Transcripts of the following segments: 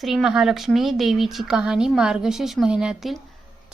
श्री महालक्ष्मी देवीची कहाणी मार्गशीर्ष महिन्यातील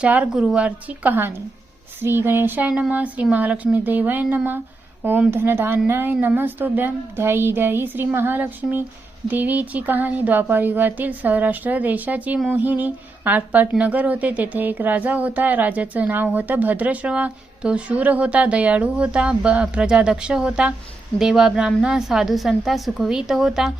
चार गुरुवारची कहाणी. श्री गणेशाय नमः श्री महालक्ष्मी देवाय नमः ओम धनधान्याय नमस्तोभ्यम ध्यायी ध्यायी श्री महालक्ष्मी देवीची कहाणी द्वापार युगातील सौराष्ट्र देशाची मोहिनी. आटपाट नगर होते तेथे एक राजा होता. राजाचं नाव होतं भद्रश्रवा. तो शूर होता दयाळू होता ब प्रजादक्ष होता. देवा ब्राह्मणा साधू संता सुखवीत होता.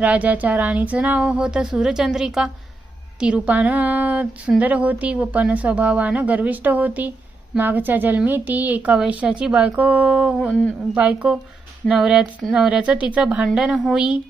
राजाच्या राणीचं नाव होतं सूरचंद्रिका. ती रूपानं सुंदर होती व पण स्वभावानं गर्विष्ट होती. मागच्या जन्मी ती एका वैश्याची बायको हो- बायको. नवऱ्या नवऱ्याचं तिचं भांडण होई.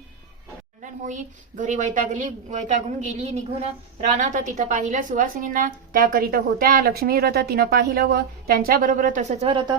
भांडण होई. घरी वैतागली वैतागून गेली निघून रानात तिथं पाहिलं सुवासिनींना. त्याकरिता होत्या लक्ष्मी व्रत तिनं पाहिलं व त्यांच्याबरोबर तसंच व्रत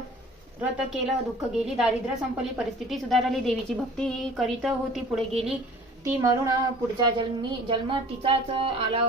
व्रत केलं. दुःख गेली दारिद्र्य संपली परिस्थिती सुधारली. देवीची भक्ती करीत होती पुढे गेली. ती मरुण पुढच्या जन्मी जन्म तिचाच आला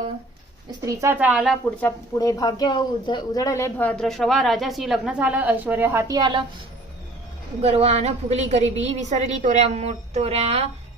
स्त्रीचाच आला. पुढच्या पुढे भाग्य उज उजळले. भद्रश्रवा राजाशी लग्न झालं. ऐश्वर हाती आलं. गर्वानं फुगली गरिबी विसरली. तोऱ्या तोऱ्या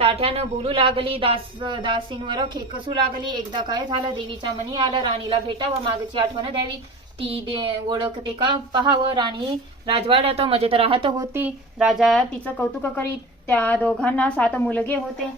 ताठ्यानं बोलू लागली दास दासींवर खेकसू लागली. एकदा काय झालं देवीच्या मनी आलं राणीला भेटावं मागची आठवण द्यावी. ती दे ओळखते का? पहावं राणी. राजवाड्यात मजेत राहत होती. राजा तिचं कौतुक करीत त्या दोघांना सात मुलगे होते.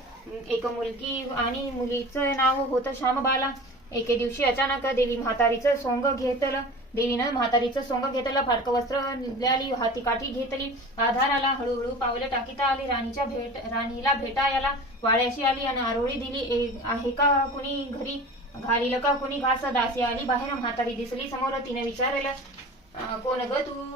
एक मुलगी आणि मुलीचं नाव होतं श्यामबाला. एके दिवशी अचानक देवी म्हातारीचं सोंग घेतलं. देवीनं म्हातारीचं सोंग घेतलं फाटक वस्त्र लिहिली हाती काठी घेतली आधार आला हळूहळू पावलं टाकीता आली राणीच्या भेट राणीला भेटायला वाड्याशी आली आणि आरोळी दिली आहे का कुणी घरी? घालील का कुणी घास? दासी आली बाहेर म्हातारी दिसली समोर तिने विचारलं कोण ग तू?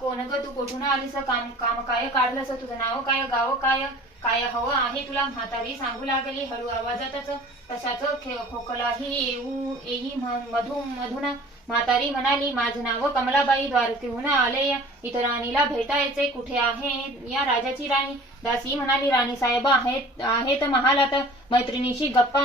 कोण ग तू? कुठून आलीस? काम काम काय काढलंस? तुझं नाव काय? गाव काय? काय हवं आहे तुला म्हातारी? सांगू लागली हळू आवाजातच. तशाच खोकलाही येऊ येई मधून मधून. म्हातारी म्हणाली माझं नाव कमलाबाई द्वारकेहून आले इथं राणीला भेटायचे कुठे आहे? या राजाची राणी. दासी म्हणाली राणी साहेब आहेत आहेत महालात. मैत्रिणीशी गप्पा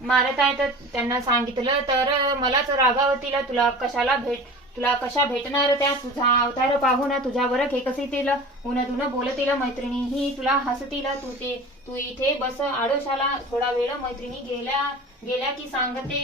मारत आहेत त्यांना सांगितलं तर मलाच रागावतीला. तुला कशाला भेट तुला कशा भेटणार त्या? तुझा अवतार पाहून तुझ्यावर उन उन्हतून बोलतील मैत्रिणी. ही तुला हसतील तू ते तू इथे बस आडोशाला थोडा वेळ मैत्रिणी गेल्या गेल्या की सांगते.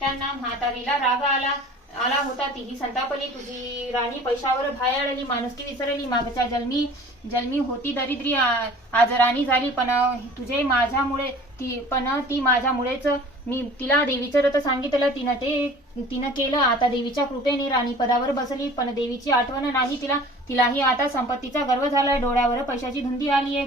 त्यांना म्हातारीला राग आला. आला होता तीही संतापली. तुझी राणी पैशावर भायाळली माणुसकी विसरली. मागच्या जन्मी जन्मी होती दरिद्री आज राणी झाली. पण तुझे माझ्यामुळे ती पण ती माझ्यामुळेच मी तिला देवीचं रथ सांगितलं. तिनं ते तिनं केलं. आता देवीच्या कृपेने राणी पदावर बसली. पण देवीची आठवण नाही तिला. तिलाही आता संपत्तीचा गर्व झालाय. डोळ्यावर पैशाची धुंदी आली आहे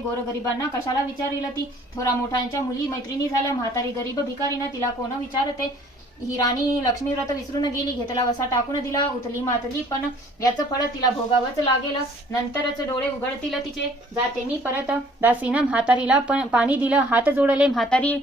गोरगरिबांना कशाला विचारलं ती? थोरा मोठ्यांच्या मुली मैत्रिणी झाल्या. म्हातारी गरीब भिकारीनं तिला कोण विचारते? ही राणी लक्ष्मी व्रत विसरून गेली. घेतला वसा टाकून दिला उतली मातली पण याचं फळ तिला भोगावंच लागेल. नंतरच डोळे उघडतील तिचे. जाते मी परत. दासीनं म्हातारीला पण पाणी दिलं. हात जोडले म्हातारी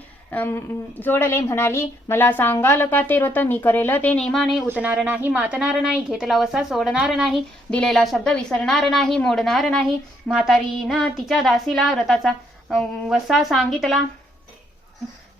जोडले म्हणाली मला सांगाल का ते व्रत? मी करेल ते नेमाने. उतणार नाही मातणार नाही. घेतला वसा सोडणार नाही. दिलेला शब्द विसरणार नाही मोडणार नाही. म्हातारीनं तिच्या दासीला व्रताचा वसा सांगितला.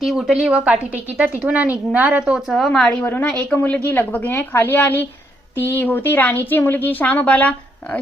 ती उठली व काठी तर तिथून निघणार तोच. माळीवरून एक मुलगी लगबगीने खाली आली. ती होती राणीची मुलगी श्यामबाला.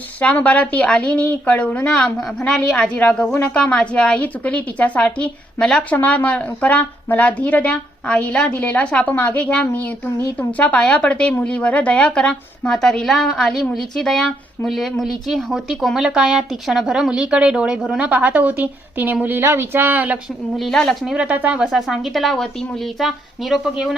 श्यामबाला ती आलीनी कळवून म्हणाली आजी रागवू नका माझी आई चुकली तिच्यासाठी. मला क्षमा म- करा मला धीर द्या. आईला दिलेला शाप मागे घ्या. मी तुम्ही तुमच्या पाया पडते. मुलीवर दया करा. म्हातारीला आली मुलीची दया. मुली मुलीची होती कोमल काया. ती क्षणभर मुलीकडे डोळे भरून पाहत होती. तिने मुलीला विचार लक्ष्मी मुलीला लक्ष्मीव्रताचा वसा सांगितला व ती मुलीचा निरोप घेऊन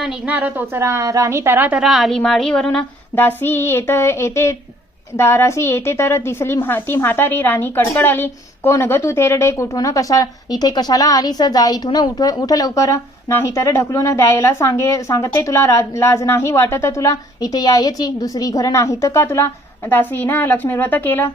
निघणार. तोच रा, राणी तरा तरा आली माळीवरून. दासी येत येते दाराशी येते तर दिसली म्हा- ती म्हातारी राणी कडकड आली. कोण ग तू थेरडे? कुठून कशा इथे कशाला आलीस? जा इथून उठ उठ लवकर. नाही तर ढकलून द्यायला सांगे सांगते तुला राज लाज नाही वाटत तुला? इथे यायची. दुसरी घर नाहीत का तुला? दासीनं लक्ष्मीव्रत केलं.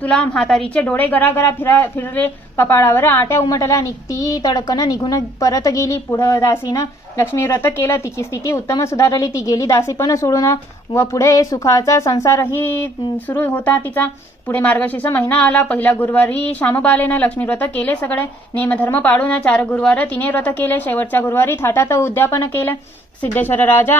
तुला म्हातारीचे डोळे गरागरा फिरा फिरले. कपाळावर आट्या उमटल्या. निघती तडकन निघून परत गेली. पुढं दासीनं लक्ष्मी व्रत केलं. तिची स्थिती उत्तम सुधारली. ती गेली. दासी पण सोडून. व पुढे सुखाचा संसारही सुरू होता तिचा. पुढे मार्गशीर्ष महिना आला. पहिला गुरुवारी श्यामबालेनं लक्ष्मी व्रत केले सगळे. नेमधर्म पाळून चार गुरुवार तिने व्रत केले. शेवटच्या गुरुवारी थाटात उद्यापन केलं. सिद्धेश्वर राजा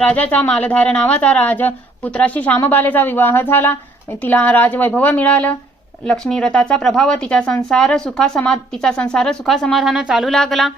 राजाचा मालधार नावाचा राज पुत्राशी श्यामबालेचा विवाह झाला. तिला राजवैभव मिळालं. लक्ष्मी प्रभाव तिचा संसार सुखा समा तिचा संसार सुखासमाधान चालू लागला.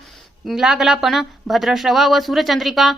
लागला पण भद्रश्रवा व सूरचंद्रिका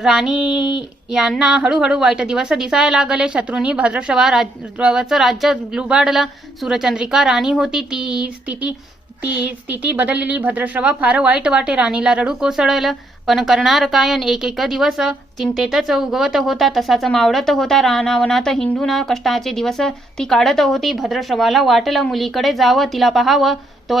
राणी यांना हळूहळू वाईट दिवस दिसायला लागले. शत्रूंनी भद्रश्रवा राज्य लुबाडलं. सूरचंद्रिका राणी होती. ती स्थिती ती स्थिती बदललेली भद्रश्रवा फार वाईट वाटे राणीला रडू कोसळलं. पण करणार कायन? एक एक दिवस चिंतेतच उगवत होता. तसाच मावळत होता रानावनात. हिंडून कष्टाचे दिवस ती काढत होती. भद्रश्रवाला वाटलं मुलीकडे जावं तिला पाहावं. तो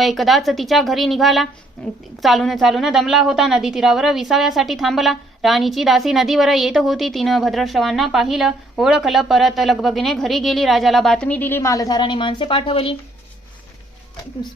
एकदाच तिच्या घरी निघाला. चालून चालून दमला होता. नदी तीरावर विसाव्यासाठी थांबला. राणीची दासी नदीवर येत होती. तिनं भद्रश्रवांना पाहिलं. ओळखलं. परत लगबगीने घरी गेली. राजाला बातमी दिली. मालधाराने माणसे पाठवली.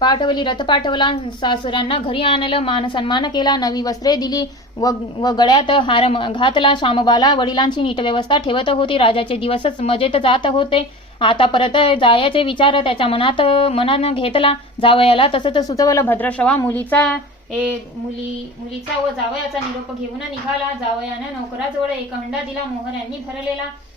पाठवली रथ पाठवला सासऱ्यांना घरी आणलं मान सन्मान केला नवी वस्त्रे दिली व व गळ्यात हार घातला श्यामबाला वडिलांची नीट व्यवस्था ठेवत होती. राजाचे दिवसच मजेत जात होते. आता परत जायचे विचार त्याच्या मनात मनानं घेतला. जावयाला तसंच सुचवलं भद्रशवा मुलीचा ए मुली मुलीचा व जावयाचा निरोप घेऊन निघाला. जावयानं नोकराजवळ एक हंडा दिला मोहर यांनी भरलेला.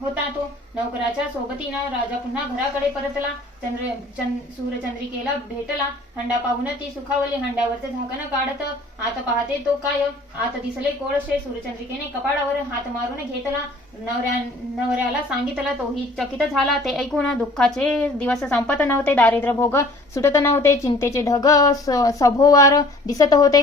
होता तो. नौकराच्या सोबतीनं राजा पुन्हा घराकडे परतला. चंद्र चंद सूर्यचंद्रिकेला भेटला. हंडा पाहून ती सुखावली हंड्यावरचं झाकण काढत. आत पाहते तो काय? आत दिसले कोळशे. सूर्यचंद्रिकेने कपाळावर हात मारून घेतला. नवऱ्या नवऱ्याला सांगितला तोही चकित झाला. ते ऐकून दुःखाचे दिवस संपत नव्हते. दारिद्र्य भोग सुटत नव्हते. चिंतेचे ढग स- सभोवार दिसत होते.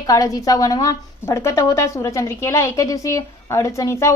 काळजीचा वणवा भडकत होता. सूर्यचंद्रिकेला एके दिवशी अडचणीचा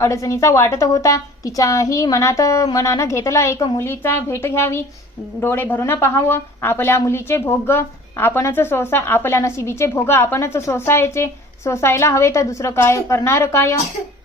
अडचणीचा वाटत होता. तिच्याही मनात मनानं घेतला एक मुलीचा भेट घ्यावी. डोळे भरून पाहावं. आपल्या मुलीचे भोग आपणच सोसा आपल्या नशिबीचे भोग आपणच सोसायचे. सोसायला हवे तर दुसरं काय करणार काय?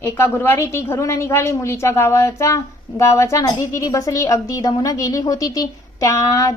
एका गुरुवारी ती घरून निघाली. मुलीच्या गावाचा गावाच्या नदीतीरी बसली. अगदी दमून गेली होती ती. त्या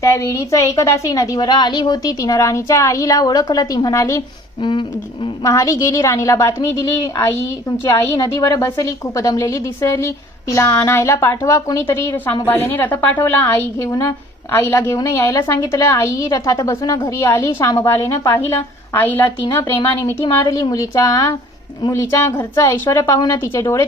त्यावेळीच एकदासी नदीवर आली होती. तिनं राणीच्या आईला ओळखलं. ती म्हणाली महाली गेली. राणीला बातमी दिली. आई तुमची आई नदीवर बसली. खूप दमलेली दिसली. तिला आणायला पाठवा. कुणीतरी श्यामबाल्याने रथ पाठवला. आई घेऊन आईला घेऊन यायला सांगितलं. आई रथात बसून घरी आली. श्यामबालेनं पाहिलं. आईला तिनं प्रेमाने मिठी मारली. मुलीच्या मुलीच्या घरचं ऐश्वर पाहून तिचे डोळे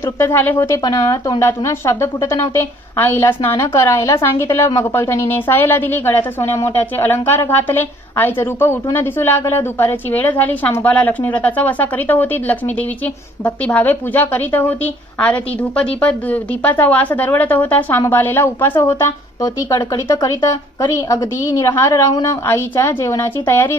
तृप्त झाले होते. पण तोंडातून शब्द फुटत नव्हते. आईला स्नान करायला सांगितलं मग पैठणी नेसायला दिली गळ्यात सोन्या मोठ्याचे अलंकार घातले. आईचं रूप उठून दिसू लागलं. दुपारची वेळ झाली. श्यामबाला लक्ष्मीव्रताचा वसा करीत होती. लक्ष्मी देवीची भक्तिभावे पूजा करीत होती. आरती धूप दीप दीपाचा वास दरवडत होता. श्यामबालेला उपास होता. तो ती कडकडीत करीत करी अगदी निरहार राहून आईच्या जेवणाची तयारी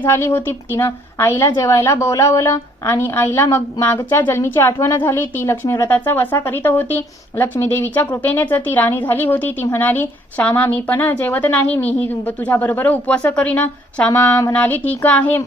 झाली होती. तिनं आईला जेवायला बोलावलं आणि आईला मग मागच्या जन्मीची आठवण झाली. ती लक्ष्मीव्रताचा वसा करीत होती. लक्ष्मी देवीच्या कृपेनेच ती राणी झाली होती ती म्हणाली श्यामा मी पण जेवत नाही मीही तुझ्या बरोबर उपवास करीन. श्यामा म्हणाली ठीक आहे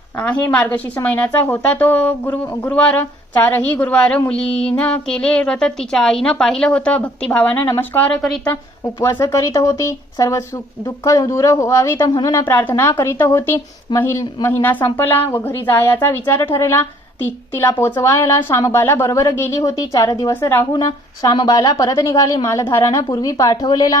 आहे मार्गशीर्ष महिन्याचा होता तो गुरु गुरुवार. चारही गुरुवार मुलीनं केले व्रत तिच्या आईनं पाहिलं होतं भक्तिभावानं नमस्कार करीत उपवास करीत होती. सर्व सुख दुःख दूर व्हावीत म्हणून प्रार्थना करीत होती. महिल महिना संपला व घरी जायाचा विचार ठरला. ती तिला पोचवायला श्यामबाला बरोबर गेली होती. चार दिवस राहून श्यामबाला परत निघाली. मालधारानं पूर्वी पाठवलेला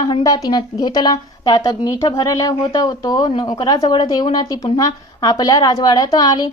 हंडा तिनं घेतला. त्यात मीठ भरलं होतं. तो नोकराजवळ देऊन ती पुन्हा आपल्या राजवाड्यात आली.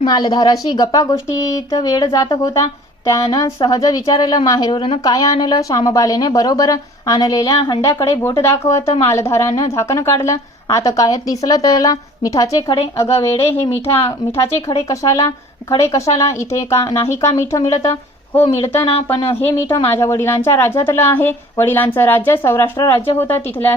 मालधाराशी गप्पा गोष्टीत वेळ जात होता. त्यानं सहज विचारलं माहेरवरून काय आणलं? श्यामबालेने बरोबर आणलेल्या हंड्याकडे बोट दाखवत मालधारानं झाकण काढलं. आता काय दिसलं त्याला मिठाचे खडे अगं वेडे हे मिठा मिठाचे खडे कशाला खडे कशाला इथे का नाही का मीठ मिळतं? हो मिळतं ना पण हे मीठ माझ्या वडिलांच्या राज्यातलं आहे. वडिलांचं राज्य सौराष्ट्र राज्य होतं तिथल्या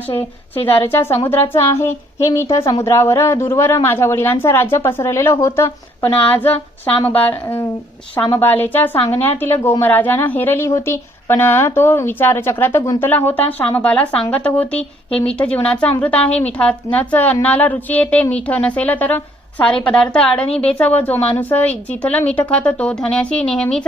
शे शेजारच्या समुद्राचं आहे. हे मीठ समुद्रावर दूरवर माझ्या वडिलांचं राज्य पसरलेलं होतं. पण आज श्यामबा अं, श्यामबालेच्या सांगण्यातील गोमराजानं हेरली होती. पण तो विचारचक्रात गुंतला होता. श्यामबाला सांगत होती हे मीठ जीवनाचं अमृत आहे. मिठानच अन्नाला रुची येते. मीठ नसेल तर सारे पदार्थ आडणी बेचव. जो माणूस जिथलं मीठ खातो तो धन्याशी नेहमीच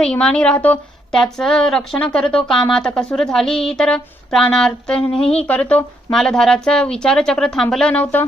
इमानी राहतो. त्याचं रक्षण करतो. कामात कसूर झाली तर प्राणार्थही करतो. मालधाराचं विचारचक्र थांबलं नव्हतं.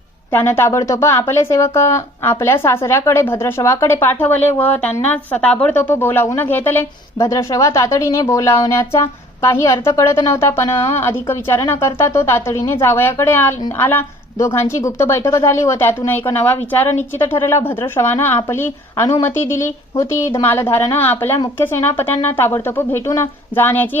त्यानं ताबडतोब आपले सेवक आपल्या सासऱ्याकडे भद्रश्रवाकडे पाठवले व त्यांना ताबडतोब बोलावून घेतले. भद्रश्रवा तातडीने बोलावण्याचा काही अर्थ कळत नव्हता पण अधिक विचार न करता तो तातडीने जावयाकडे आला. दोघांची गुप्त बैठक झाली व त्यातून एक नवा विचार निश्चित ठरला. भद्रश्रवानं आपली अनुमती दिली होती. मालधारानं आपल्या मुख्य सेनापत्यांना ताबडतोब भेटून जाण्याची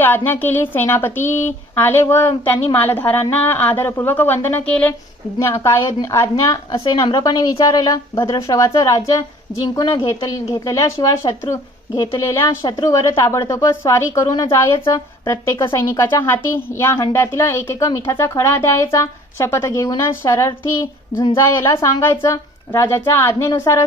आज्ञा केली. सेनापती आले व त्यांनी मालधारांना आदरपूर्वक वंदन केले. ज्ञा- काय आज्ञा असे नम्रपणे विचारलं. भद्रश्रवाचं राज्य जिंकून घेत घेतलेल्याशिवाय शत्रू घेतलेल्या शत्रूवर ताबडतोब स्वारी करून जायच. प्रत्येक सैनिकाच्या हाती या हंड्यातील एक एक मिठाचा खडा द्यायचा. शपथ घेऊन शरार्थी झुंजायला सांगायचं. राजाच्या आज्ञेनुसार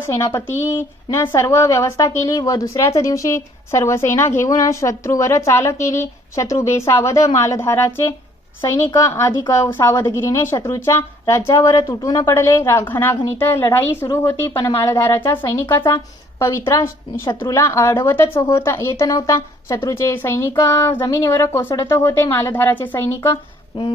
सेनापतीनं सर्व व्यवस्था केली व दुसऱ्याच दिवशी सर्व सेना घेऊन शत्रूवर चाल केली. शत्रू बेसावध मालधाराचे सैनिक अधिक सावधगिरीने शत्रूच्या राज्यावर तुटून पडले. रा- घणाघणीत लढाई सुरू होती पण मालधाराच्या सैनिकाचा पवित्रा शत्रूला अडवतच होता येत नव्हता. शत्रूचे सैनिक जमिनीवर कोसळत होते. मालधाराचे सैनिक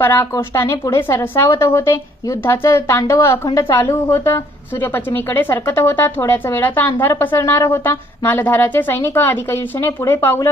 पराकोष्टाने पुढे सरसावत होते. युद्धाचं तांडव अखंड चालू होतं. सूर्यपश्चिमीकडे सरकत होता. थोड्याच वेळात अंधार पसरणार होता. मालधाराचे सैनिक अधिक आयुष्याने पुढे पाऊल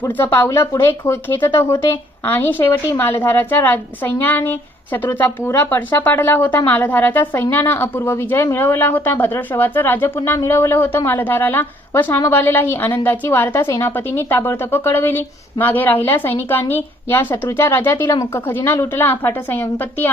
पुढचं पावलं पुढे खो- खेचत होते. आणि शेवटी मालधाराच्या राज- सैन्याने शत्रूचा पुरा पडशा पाडला होता. मालधाराच्या सैन्यानं अपूर्व विजय मिळवला होता. भद्रश्रवाचं राज्य पुन्हा मिळवलं होतं मालधाराला व शामबालेला ही आनंदाची वार्ता सेनापतींनी ताबडतोब कळवली. मागे राहिल्या सैनिकांनी या शत्रूच्या राज्यातील मुख्य खजिना लुटला. अफाट संपत्ती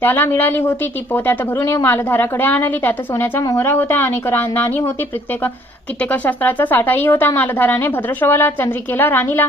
त्याला मिळाली होती. ती पोत्यात भरून मालधाराकडे आणली. त्यात सोन्याच्या मोहरा होत्या अनेक रा- नाणी होती. प्रत्येक कित्येक शस्त्राचा साठाही होता. मालधाराने भद्रश्रवाला चंद्रिकेला राणीला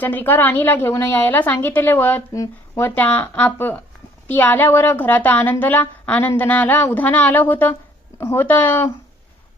चंद्रिका राणीला घेऊन यायला सांगितले व व त्या आप ती आल्यावर घरात आनंदला आनंदनाला उधाण आलं होतं होतं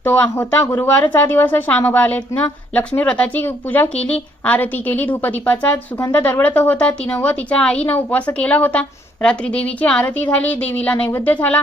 तो होता गुरुवारचा दिवस. श्यामबालेतनं लक्ष्मी व्रताची पूजा केली आरती केली धूपदीपाचा सुगंध दरवळत होता. तिनं व तिच्या आईनं उपवास केला होता. रात्री देवीची आरती झाली देवीला नैवेद्य झाला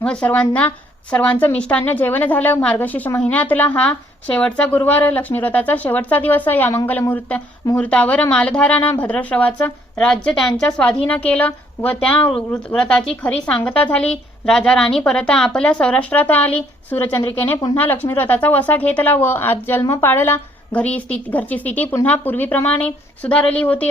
व सर्वांना सर्वांचं मिष्टान्न जेवण झालं. मार्गशीर्ष महिन्यातला हा शेवटचा गुरुवार. लक्ष्मीव्रताचा शेवटचा दिवस. या मंगल मुहूर्त मुहूर्तावर मालधारानं भद्रश्रवाचं राज्य त्यांच्या स्वाधीन केलं व त्या व्रताची खरी सांगता झाली. राजा राणी परत आपल्या सौराष्ट्रात आली. सूर्यचंद्रिकेने पुन्हा लक्ष्मीव्रताचा वसा घेतला व आज जन्म पाळला. घरी स्थिती घरची स्थिती पुन्हा पूर्वीप्रमाणे सुधारली होती.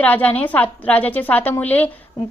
राजाने सात राजाचे सात मुले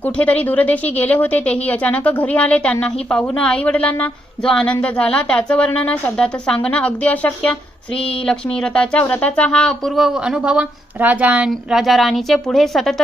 कुठेतरी दूरदेशी गेले होते तेही अचानक घरी आले. त्यांनाही पाहून आई वडिलांना जो आनंद झाला त्याचं वर्णन शब्दात सांगणं अगदी अशक्य. श्री लक्ष्मी व्रताच्या व्रताचा हा अपूर्व अनुभव राजा राजा राणीचे पुढे सतत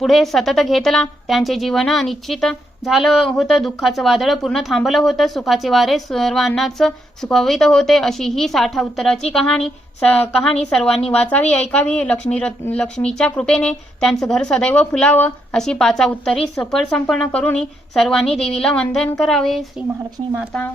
पुढे सतत घेतला. त्यांचे जीवन निश्चित झालं होतं दुःखाचं वादळ पूर्ण थांबलं होतं सुखाचे वारे सर्वांनाच सुखवित होते अशी ही साठा उत्तराची कहाणी. स कहाणी सर्वांनी वाचावी ऐकावी लक्ष्मी रत् लक्ष्मीच्या कृपेने त्यांचं घर सदैव फुलावं अशी पाचा उत्तरी सफळ संपन्न करूनही सर्वांनी देवीला वंदन करावे. श्री महालक्ष्मी माता.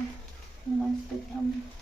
नमस्ते.